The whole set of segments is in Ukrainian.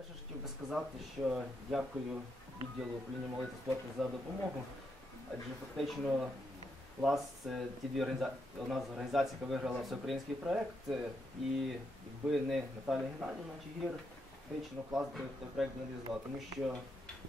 Перше, хотів би сказати, що дякую відділу управління молоді спорту за допомогу, адже фактично клас це ті дві організації, одна з організацій, яка виграла всеукраїнський проект, е, і якби не Наталія Геннадівна Чигір, фактично клас би той проект не реалізував. Тому що,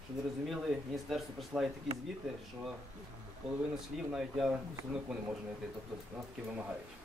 щоб ви розуміли, міністерство присилає такі звіти, що половину слів навіть я в словнику не можу знайти, тобто воно таки вимагають.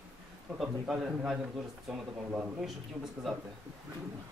Ну, тобто Наталія Геннадівна дуже в цьому допомогла. Ну і що хотів би сказати,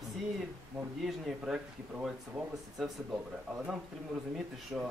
всі молодіжні проекти, які проводяться в області, це все добре. Але нам потрібно розуміти, що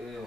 е,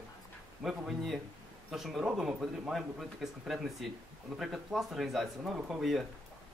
ми повинні, те, що ми робимо, маємо бути якась конкретна ціль. Наприклад, пласт організації вона виховує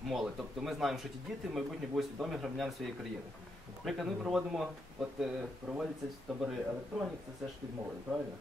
молодь. Тобто ми знаємо, що ті діти в майбутнє будуть свідомі громадяни своєї країни. Наприклад, ми проводимо, от е, проводяться табори електронік, це все ж під молодь, правильно?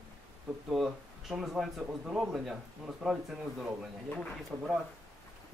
Тобто, якщо ми називаємо це оздоровлення, ну насправді це не оздоровлення. Я був в таких таборах,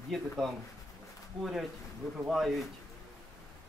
діти там курять, випивають,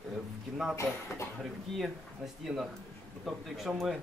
е, в кімнатах грибки на стінах. Тобто, якщо ми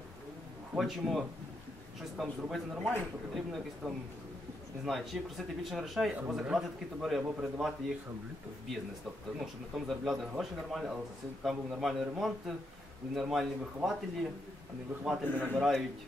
хочемо щось там зробити нормально, то потрібно якось там, не знаю, чи просити більше грошей, або закривати такі табори, або передавати їх в бізнес. Тобто, ну, щоб на тому заробляти гроші нормально, але там був нормальний ремонт, були нормальні вихователі, вони вихователі набирають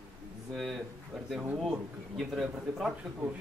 з РТГУ, їм треба пройти практику,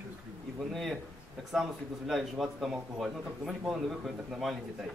і вони так само собі дозволяють вживати там алкоголь. Ну тобто ми ніколи не виховуємо так нормальних дітей.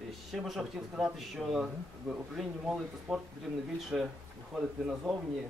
І ще би що хотів сказати, що в управлінні молоді та спорту потрібно більше виходити назовні,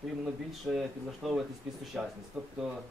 потрібно більше підлаштовуватись під сучасність. Тобто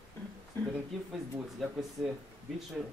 сторінки в Фейсбуці, якось е, більше е,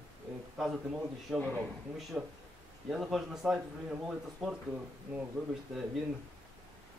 показувати молоді, що ви робите. Тому що я заходжу на сайт управління молоді та спорту, ну вибачте, він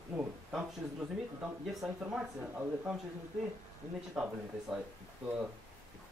ну, там щось зрозуміти, там є вся інформація, але там щось знайти, він не читабельний той сайт. Тобто,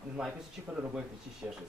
не знаю, якось чи переробити, чи ще щось.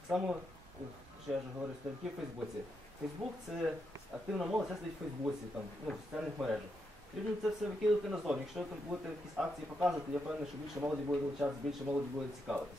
Так само, е, що я вже говорю, сторінки в Фейсбуці. Фейсбук це активна молодь, це сидить в Фейсбуці, там, ну, в соціальних мережах. Потрібно це все викидати назовні. Якщо ви там будете якісь акції показувати, я певний, що більше молоді буде долучатися, більше молоді буде цікавитись.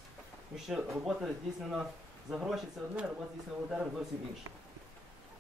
Тому що робота здійснена за гроші це одне, робота здійснена волонтером зовсім інше.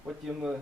Потім е,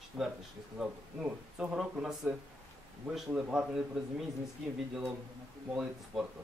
четверте, що я сказав. Ну, цього року у нас е, вийшли багато непорозумінь з міським відділом молоді та спорту.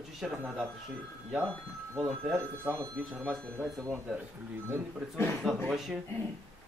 Хочу ще раз нагадати, що я волонтер і так само більше громадська організація волонтери. Ми не працюємо за гроші,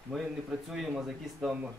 ми не працюємо за якісь там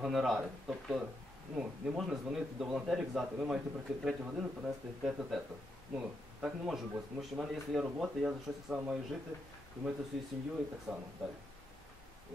гонорари. Тобто, ну, не можна дзвонити до волонтерів і казати, ви маєте прийти в третю годину принести те-то-те-то. Ну, так не може бути, тому що в мене є своя робота, я за щось так само маю жити, кормити свою сім'ю і так само далі.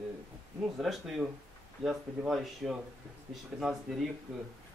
Е, Ну, зрештою, я сподіваюся, що 2015 рік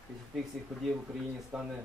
після тих всіх подій в Україні стане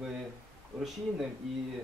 якби, рушійним і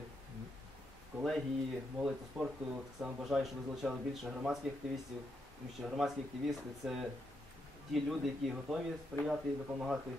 колегії молоді та спорту так само бажаю, щоб ви залучали більше громадських активістів, тому що громадські активісти це ті люди, які готові сприяти і допомагати.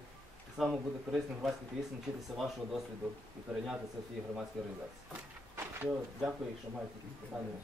Так само буде корисним громадським активістам вчитися вашого досвіду і перейняти це в свої громадські організації. Що, дякую, якщо маєте якісь питання.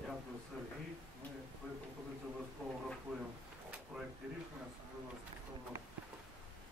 Дякую, Сергій. Ми твою пропозицію обов'язково врахуємо в проєкті рішення, особливо стосовно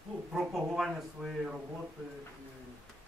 ну, пропагування своєї роботи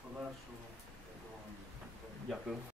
подальшого. Дякую.